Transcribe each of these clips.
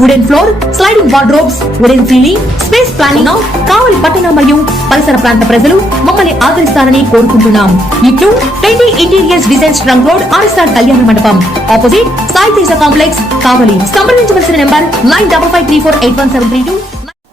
wooden floor sliding wardrobes wooden ceiling space planning Kavali పట్టణ మరియు పరిసర ప్రాంత ప్రజలు మమ్మల్ని ఆదరిస్తారని కోరుకుంటున్నాం. ఇట్లు twenty interiors design trunk road RSR Kalyana Mandapam. Opposite Sai Teja complex Kavali. సంప్రదించవలసిన number nine double five three four eight one seven three two.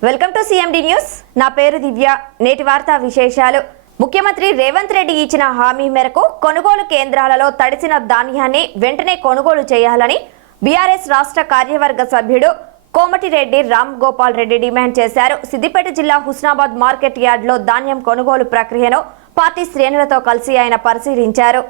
Welcome to CMD news నా పేరు దివ్య. నేటి వార్తా విశేషాలు. ముఖ్యమంత్రి రేవంత్ రెడ్డి ఇచ్చిన హామీ మేరకు కొనుగోలు కేంద్రాలలో తడిసిన ధాన్యాన్ని వెంటనే కొనుగోలు చేయాలని బీఆర్ఎస్ రాష్ట్ర కార్యవర్గ సభ్యుడు కోమటిరెడ్డి రామ్ గోపాల్ రెడ్డి డిమాండ్ చేశారు. సిద్దిపేట జిల్లా హుస్నాబాద్ మార్కెట్ యార్డ్లో ధాన్యం కొనుగోలు ప్రక్రియను పార్టీ శ్రేణులతో కలిసి ఆయన పరిశీలించారు.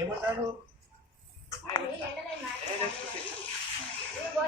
ఏమంటారు?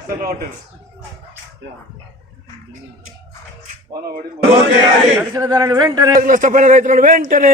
రావాలి కదా వెంటనే నష్టపోయిన రైతులను వెంటనే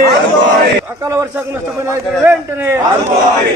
అకాల వర్షాలకు నష్టపోయిన రైతులను వెంటనే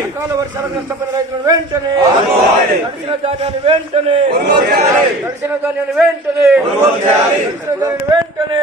అకాల వర్షాలకు నష్టపోయిన రైతులను వెంటనే తడిసిన ధాన్యాన్ని వెంటనే ధాన్యాన్ని వెంటనే ధాన్యాన్ని వెంటనే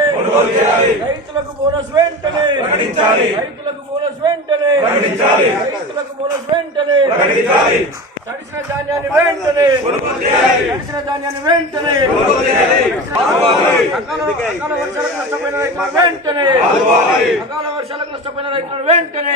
రైతులకు బోనస్ వెంటనే రైతులకు బోనస్ వెంటనే రైతులకు బోనస్ వెంటనే తడిసిన ధాన్యాన్ని వెంటనే తడిసిన ధాన్యాన్ని వెంటనే అకాల అకాల వర్షాలకు నష్టపోయిన రైతులను వెంటనే అకాల వర్షాలకు నష్టపోయిన రైతులను వెంటనే.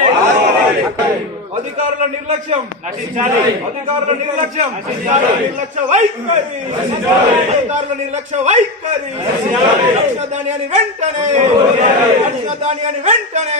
అధికారుల నిర్లక్ష్యం అధికారుల నిర్లక్ష్యం నిర్లక్ష్య వైఖరి. అధికారుల నిర్లక్ష్య వైఖరి. రక్షణ ధాన్యాన్ని వెంటనే రక్షణ ధాన్యాన్ని వెంటనే.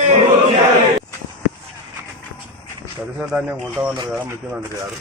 తడిసిన ధాన్యం కొంటామన్నారు కదా ముఖ్యమంత్రి గారు.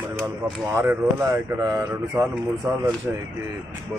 మరి వాళ్ళు పాపం ఆరేడు రోజులు ఇక్కడ రెండు సార్లు మూడు సార్లు తడిసినాయి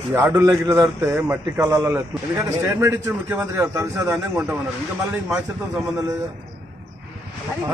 ఈ ఆర్డుల్లోకి ఇట్లా తడితే మట్టి కళ్ళల్లో ఎట్లా ఎందుకంటే స్టేట్మెంట్ ఇచ్చిన ముఖ్యమంత్రి గారు తడిసిన ధాన్యం కొంటామన్నారు. ఇంకా మళ్ళీ నీకు మాస్టర్తో సంబంధం లేదు?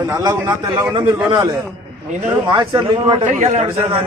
నల్లగా ఉన్నా తెల్లగా ఉన్నా మీరు కొనాలి. మాస్టర్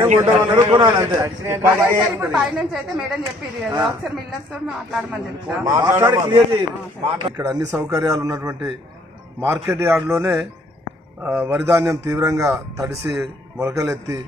కొంటామన్నారు కొనాలి అంతే. ఒకసారి ఇప్పుడు ఫైనాన్స్ అయితే మేడం చెప్పారు కదా. ఒకసారి మిల్లర్స్తో మాట్లాడమని చెప్తా మాట్లాడి క్లియర్ చేయండి ఇక్కడ అన్ని సౌకర్యాలు ఉన్నటువంటి మార్కెట్ యార్డ్లోనే వరిధాన్యం తీవ్రంగా తడిసి మొలకలెత్తి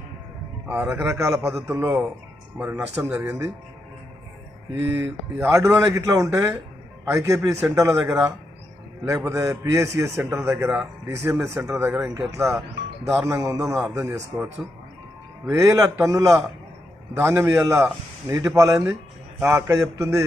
ఆ, రకరకాల పద్ధతుల్లో మరి నష్టం జరిగింది. ఈ ఈ యార్డులోనే గిట్లా ఉంటే ఐకేపీ సెంటర్ల దగ్గర లేకపోతే పిఎస్సిఎస్ సెంటర్ దగ్గర డిసిఎంఎస్ సెంటర్ దగ్గర ఇంకెట్లా దారుణంగా ఉందో మనం అర్థం చేసుకోవచ్చు. వేల టన్నుల ధాన్యం ఇవాళ నీటి పాలైంది ఆ అక్క చెప్తుంది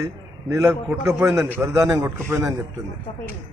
నీళ్ళకు కొట్టుకుపోయిందండి వరి ధాన్యం కొట్టుకుపోయిందని చెప్తుంది.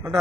అంటే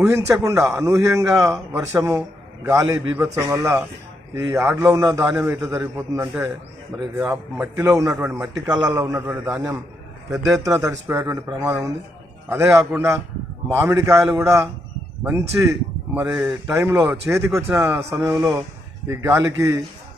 ఊహించకుండా అనూహ్యంగా వర్షము గాలి బీభత్సం వల్ల ఈ ఆడలో ఉన్న ధాన్యం ఎట్లా జరిగిపోతుందంటే మరి మట్టిలో ఉన్నటువంటి మట్టి కాలాల్లో ఉన్నటువంటి ధాన్యం పెద్ద ఎత్తున తడిసిపోయేటువంటి ప్రమాదం ఉంది. అదే కాకుండా మామిడికాయలు కూడా మంచి మరి టైంలో చేతికి వచ్చిన సమయంలో ఈ గాలికి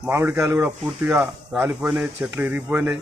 మామిడికాయలు కూడా పూర్తిగా రాలిపోయినాయి చెట్లు ఇరిగిపోయినాయి.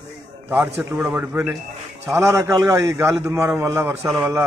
తాడి చెట్లు కూడా పడిపోయినాయి. చాలా రకాలుగా ఈ గాలి దుమారం వల్ల వర్షాల వల్ల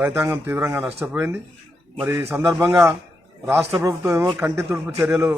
రైతాంగం తీవ్రంగా నష్టపోయింది. మరి ఈ సందర్భంగా రాష్ట్ర ప్రభుత్వం ఏమో కంటి తుడుపు చర్యలు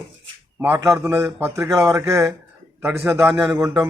మాట్లాడుతున్నది. పత్రికల వరకే తడిసిన ధాన్యాన్ని కొంటాం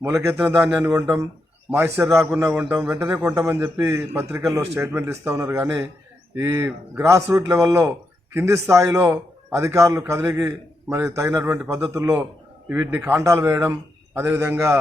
మొలకెత్తిన ధాన్యాన్ని కొంటాం మాయిశ్చర్ రాకుండా కొంటాం వెంటనే కొంటామని చెప్పి పత్రికల్లో స్టేట్మెంట్ ఇస్తూ ఉన్నారు. కానీ ఈ గ్రాస్ రూట్ లెవెల్లో కింది స్థాయిలో అధికారులు కదిలికి మరి తగినటువంటి పద్ధతుల్లో వీటిని కాంటాలు వేయడం అదేవిధంగా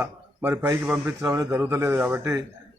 మరి పైకి పంపించడం అనేది జరుగుతలేదు కాబట్టి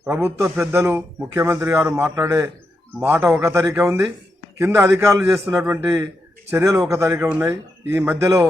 ప్రభుత్వ పెద్దలు ముఖ్యమంత్రి గారు మాట్లాడే మాట ఒక తరిక ఉంది. కింద అధికారులు చేస్తున్నటువంటి చర్యలు ఒక తరిక ఉన్నాయి. ఈ మధ్యలో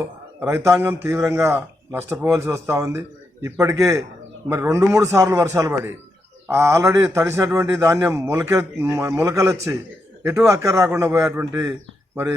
రైతాంగం తీవ్రంగా నష్టపోవాల్సి వస్తూ ఉంది. ఇప్పటికే మరి రెండు మూడు సార్లు వర్షాలు పడి ఆ ఆల్రెడీ తడిసినటువంటి ధాన్యం మొలక మొలకలొచ్చి ఎటు అక్కర రాకుండా పోయేటువంటి మరి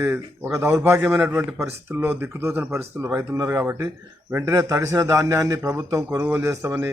ఒక దౌర్భాగ్యమైనటువంటి పరిస్థితుల్లో దిక్కుతోచిన పరిస్థితుల్లో రైతున్నారు కాబట్టి వెంటనే తడిసిన ధాన్యాన్ని ప్రభుత్వం కొనుగోలు చేస్తామని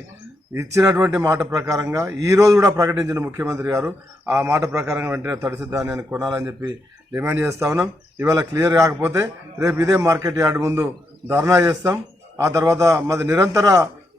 ఇచ్చినటువంటి మాట ప్రకారంగా ఈ రోజు కూడా ప్రకటించిన ముఖ్యమంత్రి గారు ఆ మాట ప్రకారంగా వెంటనే తడిసిన ధాన్యాన్ని కొనాలని చెప్పి డిమాండ్ చేస్తా ఉన్నాం. ఇవాళ క్లియర్ కాకపోతే రేపు ఇదే మార్కెట్ యార్డ్ ముందు ధర్నా చేస్తాం. ఆ తర్వాత మాది నిరంతర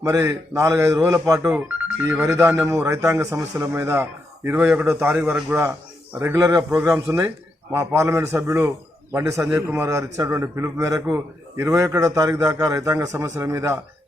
మరి నాలుగైదు రోజుల పాటు ఈ వరి ధాన్యము రైతాంగ సమస్యల మీద ఇరవై ఒకటో తారీఖు వరకు కూడా రెగ్యులర్గా ప్రోగ్రామ్స్ ఉన్నాయి. మా పార్లమెంట్ సభ్యులు బండి సంజయ్ కుమార్ గారు ఇచ్చినటువంటి పిలుపు మేరకు ఇరవై ఒకటో తారీఖు దాకా రైతాంగ సమస్యల మీద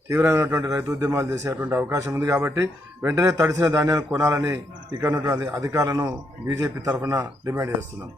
తీవ్రమైనటువంటి రైతు ఉద్యమాలు చేసేటువంటి అవకాశం ఉంది కాబట్టి వెంటనే తడిసిన ధాన్యాన్ని కొనాలని ఇక్కడ ఉన్నటువంటి అధికారులను బీజేపీ తరఫున డిమాండ్ చేస్తున్నాం.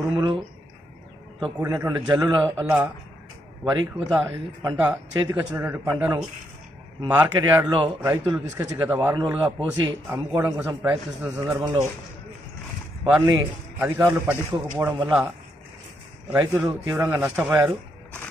ఉరుములుతో కూడినటువంటి జల్లుల వల్ల వరి కోత పంట చేతికి వచ్చినటువంటి పంటను మార్కెట్ యార్డ్లో రైతులు తీసుకొచ్చి గత వారం రోజులుగా పోసి అమ్ముకోవడం కోసం ప్రయత్నిస్తున్న సందర్భంలో వారిని అధికారులు పట్టించుకోకపోవడం వల్ల రైతులు తీవ్రంగా నష్టపోయారు.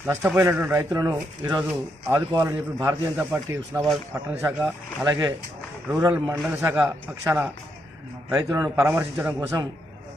నష్టపోయినటువంటి రైతులను ఈరోజు ఆదుకోవాలని చెప్పి భారతీయ జనతా పార్టీ హుస్నాబాద్ పట్టణ శాఖ అలాగే రూరల్ మండల శాఖ పక్షాన రైతులను పరామర్శించడం కోసం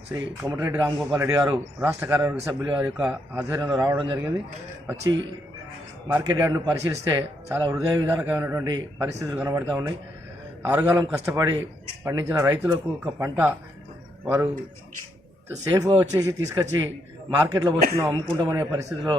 శ్రీ కొమటిరెడ్డి రామ్గోపాల్ రెడ్డి గారు రాష్ట్ర కార్యవర్గ సభ్యుల వారి యొక్క ఆధ్వర్యంలో రావడం జరిగింది. వచ్చి మార్కెట్ యార్డ్ను పరిశీలిస్తే చాలా హృదయ విధానకమైనటువంటి పరిస్థితులు కనబడుతూ ఉన్నాయి. ఆరుగాలం కష్టపడి పండించిన రైతులకు ఒక పంట వారు సేఫ్గా వచ్చేసి తీసుకొచ్చి మార్కెట్లో వస్తున్నాం అమ్ముకుంటామనే పరిస్థితిలో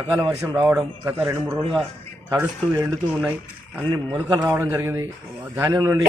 అకాల వర్షం రావడం గత రెండు మూడు రోజులుగా తడుస్తూ ఎండుతూ ఉన్నాయి. అన్ని మొలకలు రావడం జరిగింది. ధాన్యం నుండి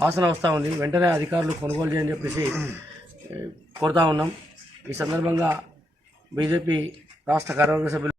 వాసన వస్తూ ఉంది. వెంటనే అధికారులు కొనుగోలు చేయని చెప్పేసి కోరుతా ఉన్నాం. ఈ సందర్భంగా బీజేపీ రాష్ట్ర కార్యవర్గ సభ్యులు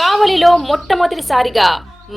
కావలిలో మొట్టమొదటిసారిగా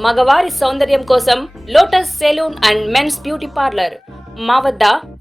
మగవారి సౌందర్యం కోసం lotus salon and men's beauty parlour మా వద్ద